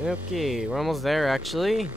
Okay, we're almost there actually.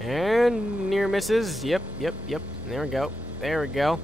And near misses. Yep, yep, yep. There we go. There we go.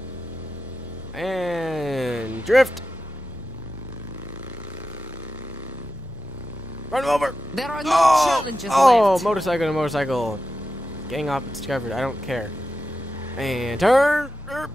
And drift. Run him over. There are no Oh, challenges oh left. motorcycle to motorcycle. Gang up discovered. I don't care. And turn. Derp.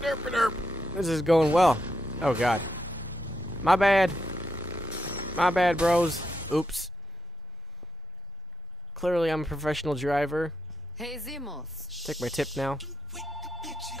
Derp, derp. This is going well. Oh god. My bad. My bad, bros. Oops. Clearly, I'm a professional driver. Hey, Zimos. Take my tip now.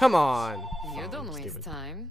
Come on. You Oh, don't waste time.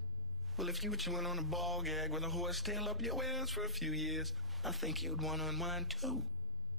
Well, if you went on a ball gag with a horse tail up your ass for a few years, I think you'd want to unwind too.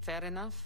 Fair enough.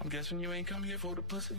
I'm guessing you ain't come here for the pussy.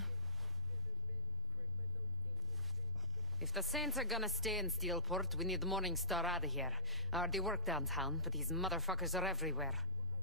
If the Saints are gonna stay in Steelport, we need the Morningstar out of here. I already work downtown, but these motherfuckers are everywhere.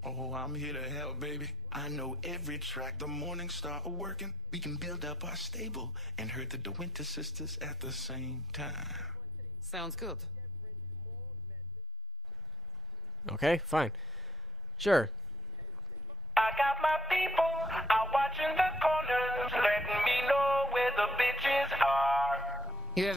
Oh, I'm here to help, baby. I know every track the Morningstar are working. We can build up our stable and hurt the DeWinter sisters at the same time. Sounds good. Okay, fine. Sure.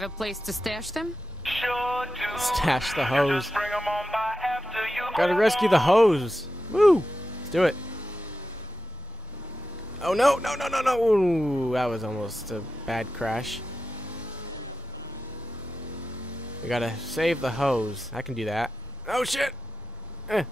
A place to stash them? Sure do. Stash the hose. just bring 'em on by after you Gotta go rescue the hose. Woo! Let's do it. Oh no, no, no, no, no! Ooh, that was almost a bad crash. We gotta save the hose. I can do that. Oh shit! Eh.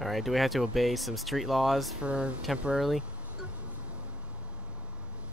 Alright, do we have to obey some street laws for temporarily?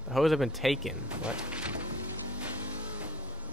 The hose have been taken. What?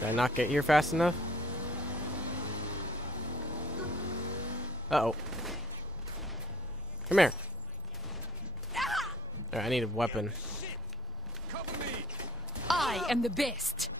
Did I not get here fast enough? Uh-oh. Come here. Alright, I need a weapon. I am the best.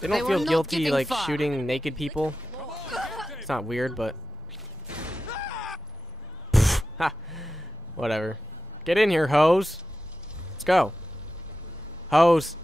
They don't They feel guilty like far. shooting naked people. It's not weird, but ha. Whatever. Get in here, hose. Let's go. Hose.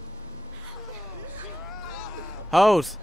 Hose.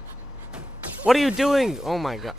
What are you doing? Oh my god.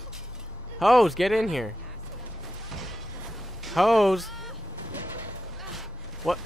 Hose, get in here. Hose. What?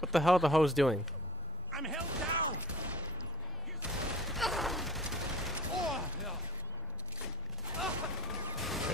What the hell are the hose doing? I'm held down.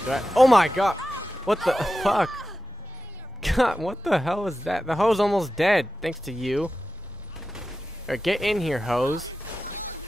Wait, Oh my god! What the fuck? God, what the hell is that? The hose almost dead, thanks to you. Alright, get in here, hose.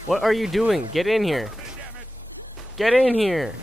What are you doing? Get in here. Get in here.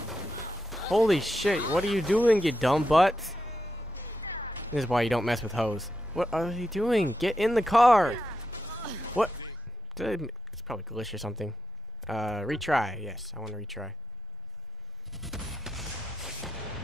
Holy shit, what are you doing, you dumb butts? This is why you don't mess with hose. What are you doing? Get in the car. What? It's probably glitch or something. Uh, retry. Yes, I want to retry.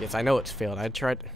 Yes, I know it's failed. I tried. The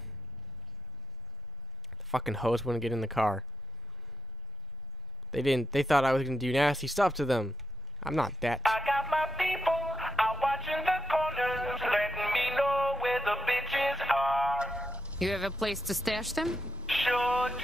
fucking hose wouldn't get in the car. They didn't. They thought I was gonna do nasty stuff to them. I'm not that. I got my people out watching the corners, letting me know where the bitches are. You have a place to stash them? Sure do.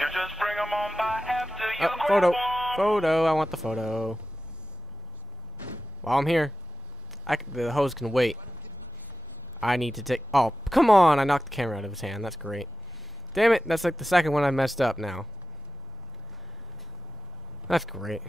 You just bring 'em on by after you Oh, grab photo. 'em. Photo. I want the photo. While I'm here, I c the hose can wait. I need to take. Oh, come on! I knocked the camera out of his hand. That's great. Damn it! That's like the second one I messed up now. That's great.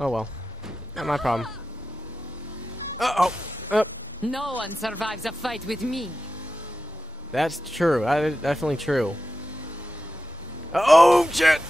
Oh well. Not my problem. Uh oh. Uh, No one survives a fight with me. that's true. That is definitely true. Oh shit!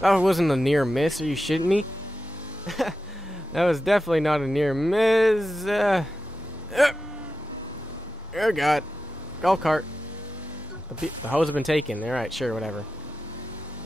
That wasn't a near miss. Are you shitting me? that was definitely not a near miss. Uh, uh, oh god. Golf cart. The, the hose have been taken. Alright, sure, whatever.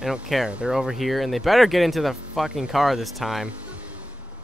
I don't care. They're over here, and they better get into the fucking car this time.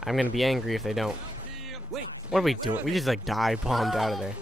I'm gonna be angry if they don't. What are we doing? We just like die bombed out of there.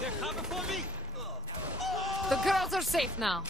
They're coming for me. The girls are safe now.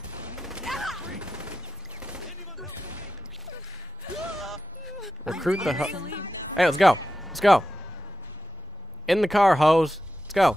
Recruit the ho- Hey, let's go. Let's go. In the car, hose. Let's go.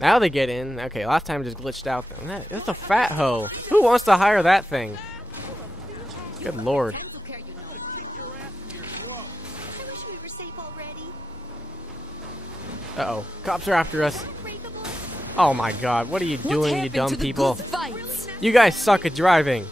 Now they get in. Okay, last time it just glitched out. That, that's a fat hoe. Who wants to hire that thing? Good lord. Uh-oh. Cops are after us. Oh my god, what are you doing, you dumb people? You guys suck at driving.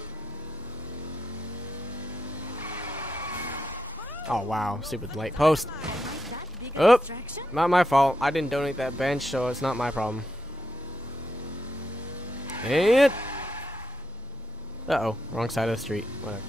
Oh wow, stupid light post. Oh, not my fault. I didn't donate that bench, so it's not my problem. And uh-oh, wrong side of the street. Whatever.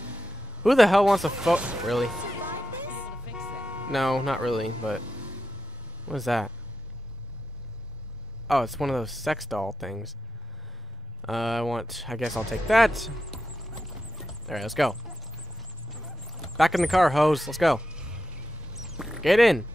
Who the hell wants a fo- Really? No, not really, but... What is that? Oh, it's one of those sex doll things. Uh, I want... I guess I'll take that. Alright, let's go. Back in the car, hose. Let's go. Get in.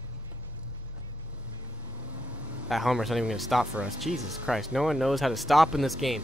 That Homer's not even going to stop for us. Jesus Christ. No one knows how to stop in this game.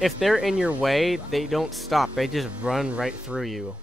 If they're in your way, they don't stop. They just run right through you.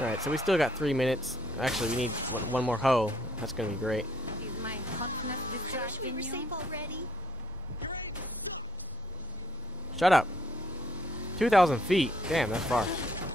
Alright, so we still got three minutes. Actually, we need one, one more hoe. That's going to be great. Is my hotness distracting you? Shut up. 2,000 feet. Damn, that's far.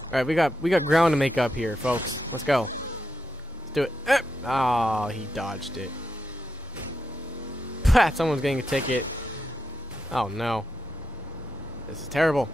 Alright, we got we got ground to make up here, folks. Let's go. Let's do it. Eh. Oh, he dodged it. Someone's getting a ticket. Oh no. This is terrible.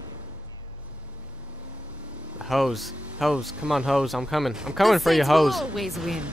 Hose. Hose. Come on, hose. I'm coming. I'm coming The for you, hose. always win.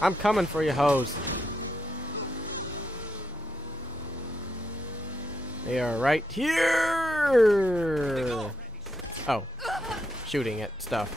I'm coming for you, hose. They are right here. Oh, shooting at stuff.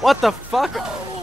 What the fuck?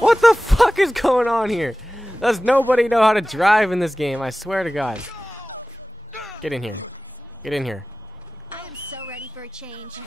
What the fuck is going on here? Does nobody know how to drive in this game? I swear to God. Get in here. Get in here. I am so ready for a change.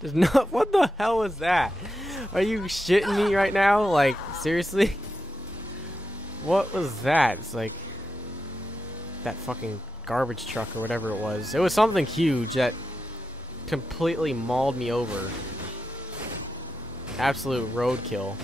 There's no. What the hell was that? Are you shitting me right now? Like seriously? What was that? It's like that fucking garbage truck or whatever it was. It was something huge that completely mauled me over. Absolute roadkill.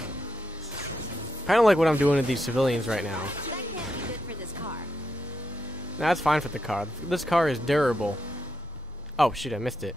Kind of like what I'm doing to these civilians right now. That can't be good for this car. Nah, That's fine for the car. This car is durable. Oh shoot, I missed it.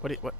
What? What?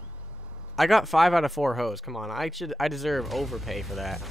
I got five out of four hose. Come on, I should. I deserve overpay for that.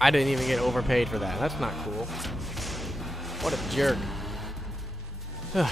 I didn't even get overpaid for that. That's not cool. What a jerk.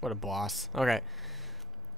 what a boss. Okay.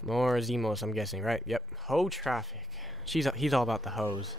More Zimos, I'm guessing, right? Yep. Ho traffic. She's he's all about the hose.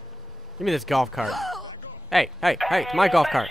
Give me this golf cart. Hey, hey, hey, it's my golf cart.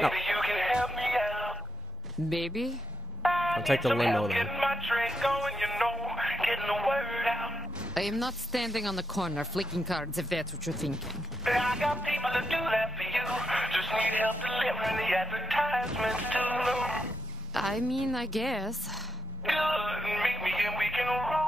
No. Maybe you can help me out. Baby? I'll take the limo help then. Getting my trade going, you know, getting the word out. I am not standing on the corner flicking cards if that's what you're thinking. I got people to do that for you. Just need help delivering the advertisements to them. I mean, I guess. Good, meet me and we can roll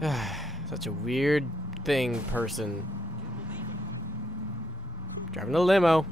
Such a weird thing, person. Driving a limo.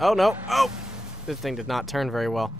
Oh no! Oh, this thing did not turn very well.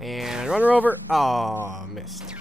And run her over. Oh, missed.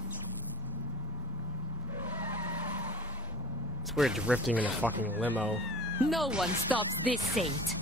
It's weird drifting in a fucking limo. No one stops this saint.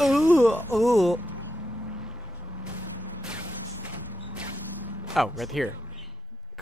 Ooh, ooh. Oh, right here.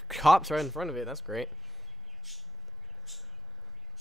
Cops right in front of it. That's great.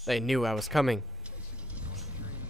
They knew I was coming.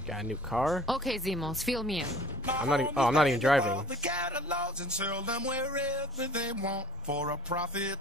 Got a new car. Okay, Zimos, feel me in. I'm not. Even, oh, I'm not even driving. The catalogs and sell them wherever they want for a profit.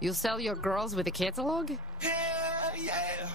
You sell your girls with a catalog? Hell yeah.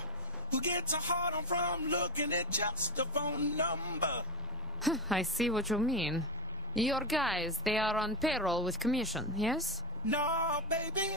Who gets a hard on from looking at just a phone number? I see what you mean. Your guys, they are on payroll with commission, yes? No, baby.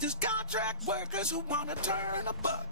Just contract workers who want to turn a buck.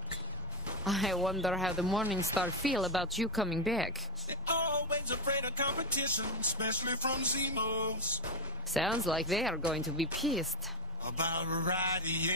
I wonder how the Morningstar feel about you coming back. They're always afraid of competition, especially from Zimos. Sounds like they are going to be pissed. About right, yeah.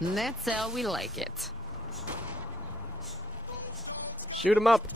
That's how we like it. Shoot him up.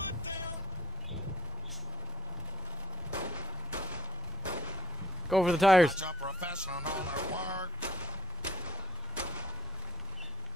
Go for the tires.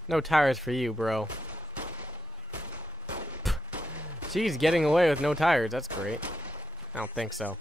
No tires for you, bro. She's getting away with no tires. That's great. I don't think so.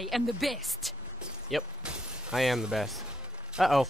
I am the best. Yep. I am the best. Uh-oh.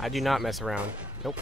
I do not mess around. Nope.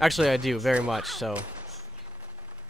Actually, I do, very much, so...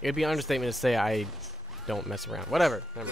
It'd be an understatement to say I don't mess around. Whatever. Never.